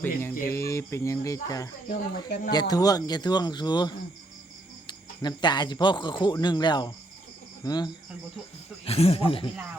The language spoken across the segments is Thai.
เป็นอย่างดีเป็นอย่างดีจ้ะจงมาจังนอย่าทวงอย่าทวงสูน้ำตาสิพ่อกระคุหนึงแล้วฮะมันบ่ถูกตัวเองบ่ให้ลาว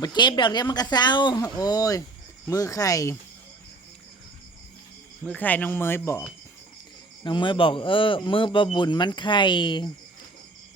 บ่เจ็บดอกเดียวมันก็เศร้า โอ้ย มือไข่ มือไข่น้องเมยบอก น้องเมยบอก เออ มือประบุญมันไข่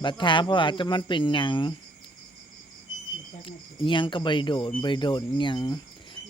บัดถามเพราะว่าจะมันเป็นหยังอิหยังก็บริโดนบริโดนอิหยัง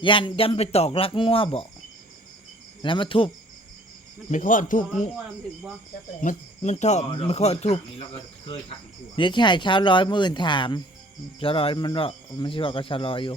ยันยันไปตอกลักงัวบอกแล้วมาทุบ ไม่พอทุบงัวมันถึงบ่มันมันชอบมันขอทุบนี่เราก็เคยขังผัวเดี๋ยวชายเช้าร้อยมื่นถามเช้าร้อยมันบอกมันชิบอกก็เช้าร้อยอยู่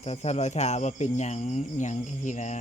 แต่เช้าร้อยถามว่าเป็นหยังหยังทีนะ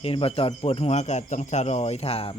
เห็นบอตอนปวดหัวก็ต้องเช้าร้อยถาม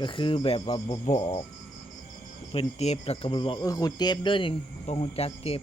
ก็คือแบบว่าบบอกเพิ่นเจ็บแล้วก็บ่บอกเออกูเจ็บเด้วยนี่บ่ฮู้จักเจ็บ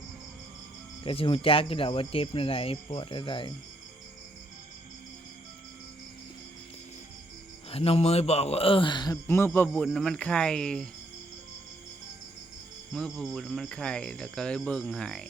ก็สิฮู้จักอยู่แล้วว่าเจ็บอะไรปวดอะไรน้องเมยบอกว่าเออมือประบุญน่ะมันไข่มือประบุญน่ะมันไข่แล้วก็เลยเบิ่งใหาย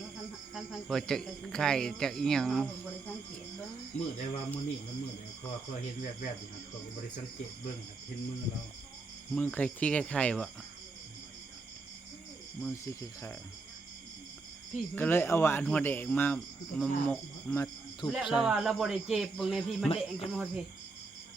ว่าจะไข่จะอิหยังบ่ได้สังเกตเบิ่งมือได้ว่ามือนี่มันมือได้คอคอเห็นแบบแบบๆอยู่ครับก็บริสังเกตเบื้องครับเห็นมือเรามือไข่ที่ไข่ๆวะมือสิไข่ พี่ๆก็เลยเอาหวานหัวแดงมามาหมกมาทุบแล้วใส่เราว่าเราบ่ได้เจ็บเบิ่งในพี่มันแดงจนหมดพี่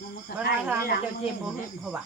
มันมาว่าขายถ้าได้หลัมันงจะเจ็บบ่เฮ็ดเพราะว่า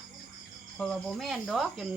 เพราะว่าบ่แม่นดอกจน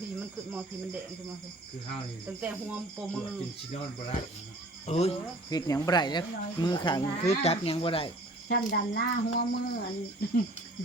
พี่มันขึ้นมาพี่มันแดงขึ้นมาพี่คือห้าวนี่ตั้งแต่หัวโปปมืวอดจนชินอนบ่ได้นะเอ้ยเฮ็ดหยังบ่ได้แล้วมือข้างคือจับหยังบ่ได้ช้ำดันหน้าหัวมืออัน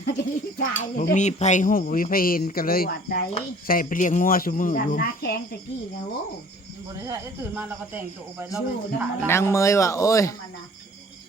มันก็ดีใจเลยบ่มีไผฮู้บ่มีไผเห็นก็เลยปวดใจใส่ไปเลี้ยงงัวซุมือดัอนยู่หน้าแข็งตะกี้นะโอ้ บ่ได้ได้ตื่นมาเราก็แต่งตัวไปเราเป็นนางเมยว่า โอ้ยมันน่ะ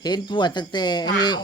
เห็นปวดตั้งแต่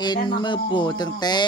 เห็นมือปวดตั้งแต่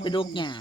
เป็นลูกหญ้า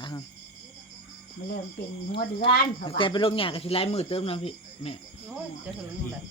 มันเริ่มเป็นหัวเดือนเถตั้อะงว่าแต่เป็นลูกหญ้าก็สิหลายมือเติมนํพี่แม่โอ้ยจะถึงแหละ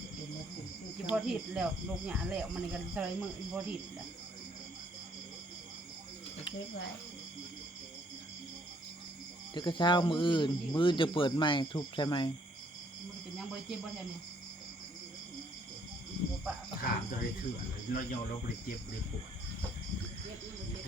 จิพอทิศแล้วลูกหยาแล้วมันนี่ก็ใส่มือพอทิศแล้วเก็บไว้เดี๋ยวก็เช้ามืออื่น มืออื่นจะเปิดใหม่ทุบใช่ไหมมันเป็นยังบ่เจ็บบ่แท้เนี่ย บ่ปะถามจะได้เถื่อนเลยเรายอมเราบริเจ็บบริปวด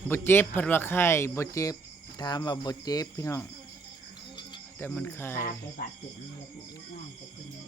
บ่เจ็บพัดว่าไข้บ่เจ็บถามว่าบ่เจ็บพี่น้อง แต่มันไข้พาไปบาดเจ็บเนี่ยปลูกง่ายจะเป็นเนี่ย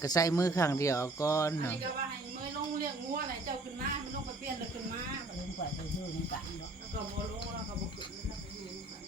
ก็ใส่มือข้างเดียวเอาก่อนอันเนาะนี้ก็ว่าให้เมื่อลงเลี้ยงงัวน่ะเจ้าขึ้นมามันลงไปเปลี่ยนแล้วขึ้นมาก็ลงไปไปดูน้ำกันเนาะแล้วก็บ่ลงแล้วก็บ่ขึ้นแล้วก็อยู่นำกัน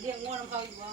เลี้ยงงัวนำเขาอยู่บ่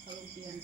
เขาลงเปลี่ยน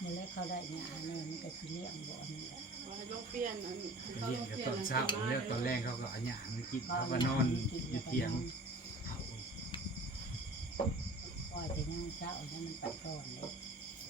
เมื่อไรเขาได้เนี่ยอันนี้มันก็คือเลี้ยงบ่อนี่แหละว่า ให้ลงเปลี่ยนอันนี้เขาเลี้ยลงงกันเปลี่ยตอนเช้าแล้วตอนแรกเขาก็อันหยามันกินเขาก็นอนอยู่เตียงเขาปล่อยไปนั่งเช้าแล้วมันไปก่อนเลย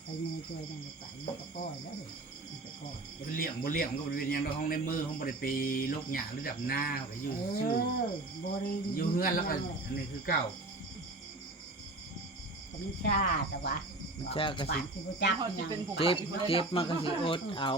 ไปมือช่วยนั่งไปมันก็ปล่อยแล้วเลยมันไปก่อนบ่ได้เลี้ยงบ่เลี้ยงมันก็บริเวณยังเราห้องในมือห้องบริไปลกหยาหรือดับหน้าไปอยู่เอชื่ออบริอยู่เฮือนแล้วก็อันนี้คือเก่ามันชาแต่ว่ามัน จะก็สิปากที่บ่จับเขาเนี่จะยเป็นผู้เจ็บเจ็บมันก็สิอดเอา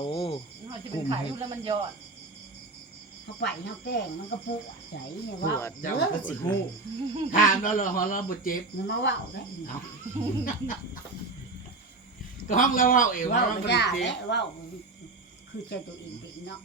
เขาจะเป็นไข้แล้วมันยอดเขาไปเขาแกล้งมันก็ปวดใจเนี่ยปว่าวดเจ้าก็สิฮู้ถามแล้วเราห้องเราบ่เจ็บ มันมาเว่าได้เอา ก็ห้องเราเว้าเองว่าเว่าเราไม่บ่ได้ได้เจ็แล้บวว่าคือใจตัวเองเป็นเนาะ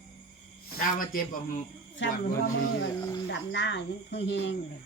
ถ้ามาเจ็บบ่ฮู้ช้ำหัวมือมันดำหน้ายังเพิ่งแห้งเลย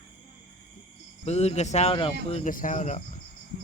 ปืนก็เศร้าดอกปืนก็เศร้าดอก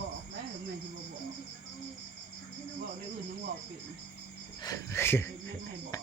บอกได้แม่ที่บ่บอกบอกได้อื่นยังบอกเป็นไม่ให้บอก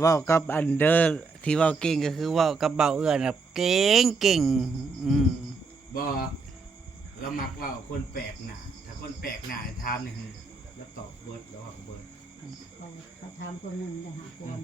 เว้ากับอันเดอร์ที่เว้าเก่งก็คือเว้ากับเบาเอื้อนน่ะเก่งเก่ง อืมบ่เรามักเว่าคนแปลกหน้าถ้าคนแปลกหน้าถามนี่คือแล้วตอบเบิดแล้วเบิดเขาเขาทำคนหนึ่งจะหาคน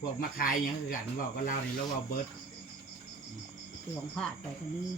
พวกมาขายหยังคือกันเว้าก็เล่านี่แล้วเว้าเบิดหลวงพลาดไปตรงนี้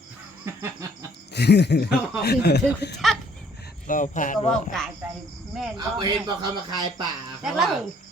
เว้าพลาดก็ด้วว่ายกายไปแม่นเอาไปเห็นบ่เขามาขายป่าแต่เขาว่า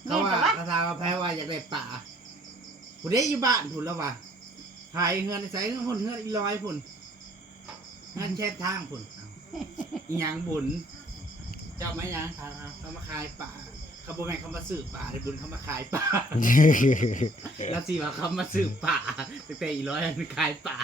ว่าแม่เขานว่าแต่ว่าเขาถามว่าแพ้ว่าอยากได้ป่าผู้ใดอยู่บ้านพุ่นแล้วว่าขายเฮือนใส่เฮือนพุ่นเฮือนอีร้อยพุ่นงานแช่ทางพุ่นเอาอีหยังบุญเจ้าไหมยังเขามาขายป่าเขาบ่แม่นเขามาซื้อป่าได้บุญเขามาขายป่าแล้วสิว่าเขามาซื้อป่าตั้งแต่อีร้อยมันขายป่า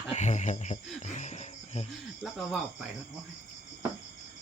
แล้วก็เว่าไปแล้วโอ๊ย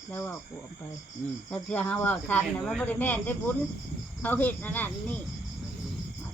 แล้วว่าขวมไปอืมแล้วเพื่อหาว่าทำเนี่ยมันบริแม่นได้บุญเขาเห็ดนั่นน่ะนี่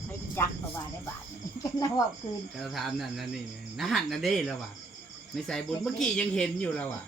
ไปจักประวาได้บาทจะน่าว่าคืนก็ถามนั่นนั่นนี่นะหันนั่นเด้แล้วว่ะในสายบุญเมื่อกี้ยังเห็นอยู่แล้วว่ะ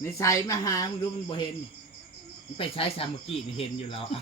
ในสายมาหามึงดูมันบ่เห็นนี่มึงไปใช้สามเมื่อกี้นี่เห็นอยู่แล้วอะ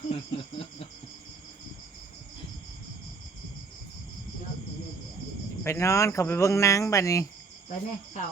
ไปนอนเขาไปเบิ่งหนังบัดนี้ไปเนี่ยเก่า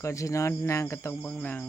ก่อนสินอนนางก็ต้องเบิ่งหนัง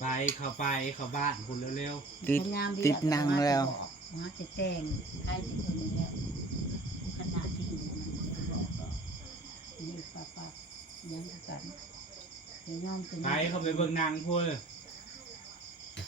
ไปเข้าไปเข้าบ้านคุณเร็วติดพยายามเรียกติดหนังแล้วมาจะแต่งใครที่คนนี้แล้วขนาดที่อยู่มันก็บอกก็นี่ป้าป้ายังกันเดี๋ยวยอมเป็นๆไปเข้าไปเบิ่งหนางพูด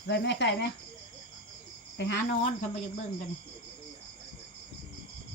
ไปแม่ไก่ไหมไปหานอนทำไมยังเบิ่งกัน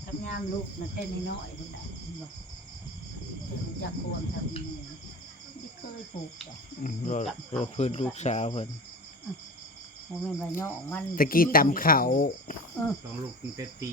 ทำงานลูกนะเต้นน้อยๆนี่แหละบอกจากโคนทำนี่ไม่เคยปลูกอะอืมรอรอเพิ่นลูกสาวเพิ่นโมเมนต์ว่าย่อมันตะกี้ตำเขาต้องลุกตั้งแต่ตี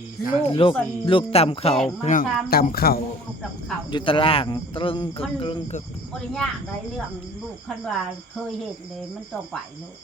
ลูกก่อนลูกตำเขาพี่น้องตำเขา ลูกตำเขา อยู่ตารางตรึงกึกกึงกึกบริญากได้เรื่องลูกคันว่าเคยเห็นเลย มันต้องไปลูก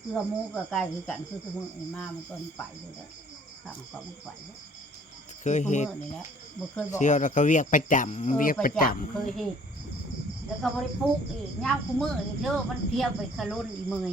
เพื่อหมูกับไก่คือกันคือทุกมือนี่มามันก็ไปเลยแล้วทำก็มันไปแล้ว เคยเฮ็ดทุกมื้อนี่แหละบ่เคยบอกเที่ยวแล้วก็เวียกประจำเวียกประจำเคยเห็นแล้วก็บริปลูกอีกย่ามคู่มือนี่เด้อมันเที่ยวไปคารุนอีเมย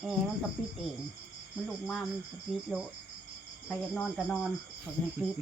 เออมันก็ปิดเอง มันลุกมามันก็ปิดโลดใครอยากนอนก็นอนเขาก็ให้ปิด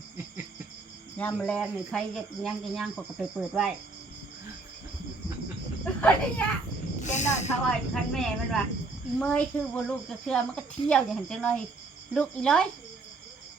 ยามแมลงนี่ใครอยากย่างก็ย่างเขาก็ไปเปิดไว้เฮ้ยเนี่ยเจ้าน้อยเขาว่าคันแม่มันว่าอีเมยคือบ่ลูกจะเชื่อมันก็เที่ยวอย่างเจังน้อยลูกอีร้อย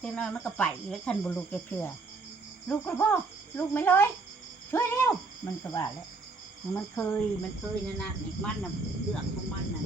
เจังน้อยมันก็ไปอีแล้วคันบ่ลูกจะเชื่อลูกก็บ่ลูกไม่เลย ช่วยเร็วมันก็ว่าแล้วมันเคยมันเคยนะนะนี่มันน่ะเรื่องของมันน่ะ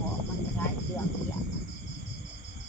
บอกมันจะได้เรื่องเดีย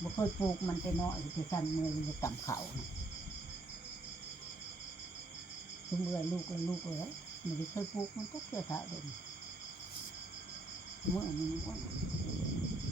บ่เคยปลูกมันแต่น้อยที่สั่นมือมันจะต่ำเขาน่ะถึงเมื่อลูกเลยลูกเลยมันไม่เคยปลูกมันก็เชื่อถาเดิมเมื่อนี้มันก็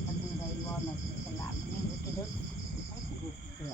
ทันมือใดวอนน่ะตลาดมันยังรู้จะด้อไอ้ปลูก เสือ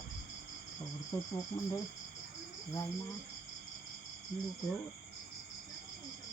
ผมเคยปลูกมันเด้อไรนะลูกรู้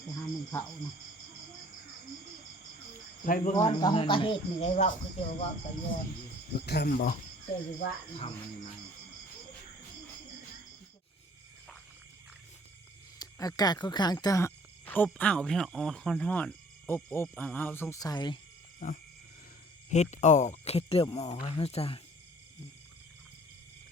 ไปหาหนึ่งเขานะไปเบิ่งวอนหก็นังเขาเพิ่นน่ะก็เฮ็ดนี่ไงเว่าก็เจอเว่าก็ยอมทำบ่เจออยู่ว่าทำมันมันอากาศค่อนข้างจะอบอ้าวพี่น้องอ๋อร้อนอบอบอ้าวอ้าวสงสัยเอ้าเฮ็ดออกเฮ็ดเริ่มออกแล้วนะจ๊ะ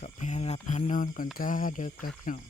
กับแม่หลับพันนอนก่อนจ้าเดี๋ยวกลับน้อง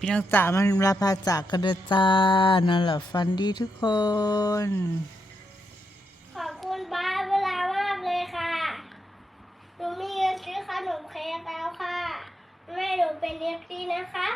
พี่น้องจ๋ามันลาพาจากกันเด้อจ้านั่นแหละฟันดีทุกคน ขอบคุณบ้าเวลามากเลยค่ะหนูมีเงินซื้อขนมเค้กแล้วค่ะแม่หนูเป็นเอฟซีนะคะ